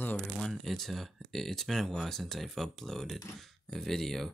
Hello everyone. It's uh it's been a while since I've uploaded a video.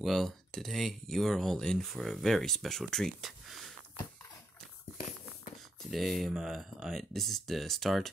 Well, today you are all in for a very special treat. Today I'm uh, I this is the start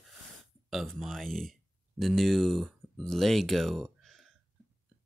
of my the new Lego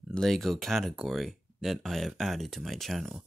Lego category that I have added to my channel.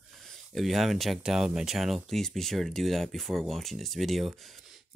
If you haven't checked out my channel, please be sure to do that before watching this video.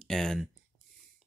And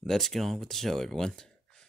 let's get on with the show, everyone.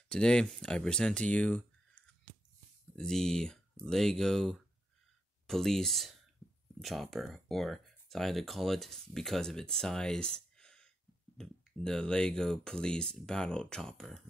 Today, I present to you the Lego Police Chopper, or as I had to call it because of its size, the Lego Police Battle Chopper.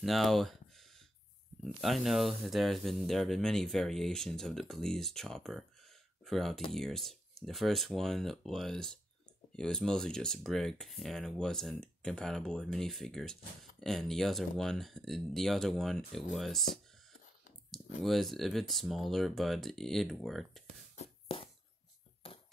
Now, I know that there has been there have been many variations of the police chopper throughout the years. The first one was it was mostly just a brick and it wasn't compatible with minifigures. And the other one the other one it was was a bit smaller but it worked.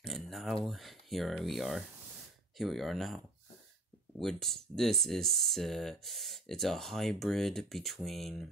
And now here we are. Here we are now. Which this is uh, it's a hybrid between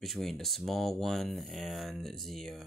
between the small one and the uh,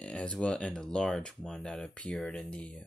as well and the large one that appeared in the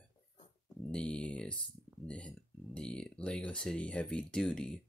the the, Lego City Heavy Duty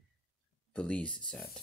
police set.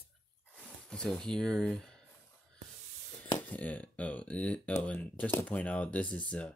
So here, uh, oh, oh, and just to point out, this is uh,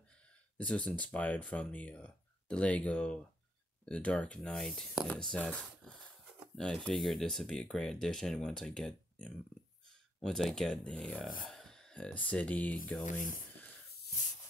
this was inspired from the uh, the Lego The Dark Knight uh, set. I figured this would be a great addition once I get um, once I get the uh, city going.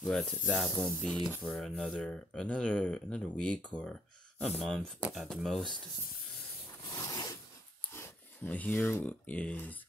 But that won't be for another another another week or a month at most. Here is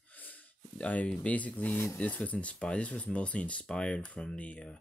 I basically this was inspired. This was mostly inspired from the uh,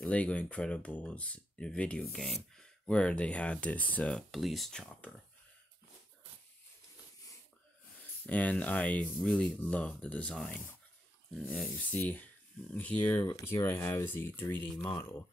the Lego Incredibles video game where they had this uh, police chopper, and I really love the design. Yeah, you see here here I have is the 3D model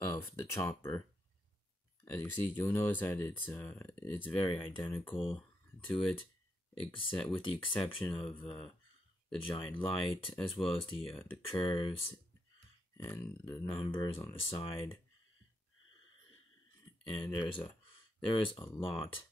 of the chopper as you see, you'll notice that it's uh, it's very identical to it, except with the exception of uh, the giant light as well as the uh, the curves and the numbers on the side. And there's a there is a lot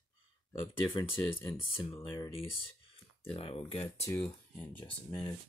of differences and similarities that I will get to in just a minute.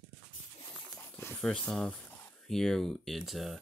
First off, here it's uh,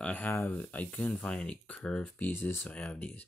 I have I couldn't find any curved pieces, so I have these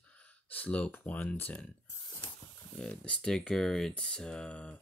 slope ones and yeah, the sticker. It's uh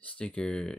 sticker.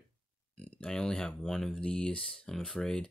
I only have one of these. I'm afraid.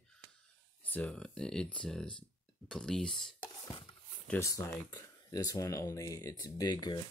So it says police, just like this one. Only it's bigger,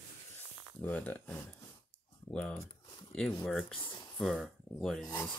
but uh, well, it works for what it is.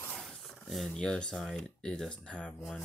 And the other side, it doesn't have one.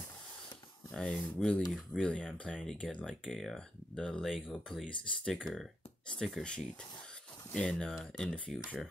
I really, really am planning to get like a uh, the Lego Police sticker sticker sheet in uh in the future.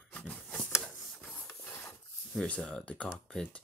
Here's uh the cockpit.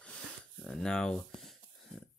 Uh, now,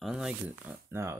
unlike uh, now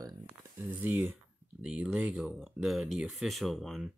the the Lego the the official one.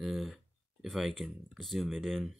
Uh, if I can zoom it in.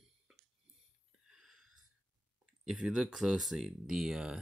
If you look closely, the uh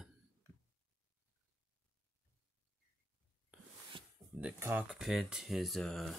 the cockpit is uh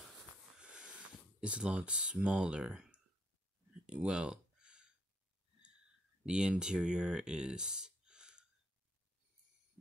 is a lot smaller. Well, the interior is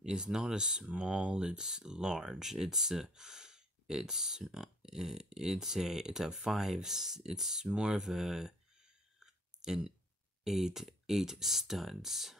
is not as small. It's large. It's a it's uh, it's a it's a five. It's more of a an eight eight studs,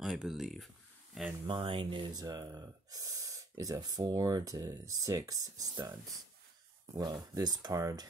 I believe, and mine is a. Is a four to six studs. Well, this part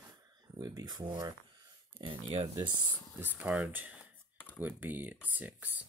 would be four, and yeah, this this part would be six.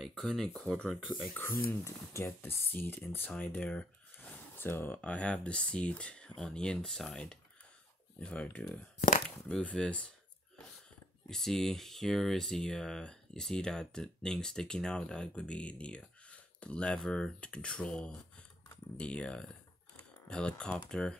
I couldn't incorporate. I couldn't get the seat inside there, so I have the seat on the inside. If I do remove this, you see here is the uh, you see that the thing sticking out that could be the, uh, the lever to control the, uh, helicopter.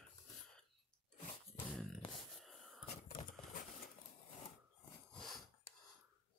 And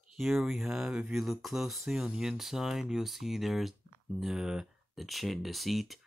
here we have if you look closely on the inside you'll see there's the the chin the seat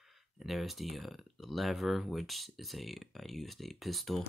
and there's the, uh, the lever which is a I used a pistol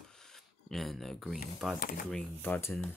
and a green but the green button.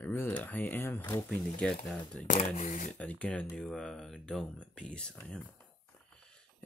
I really, I am hoping to get that, to get a new, uh, get a new uh, dome piece. I am,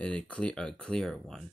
a clear, a clear one.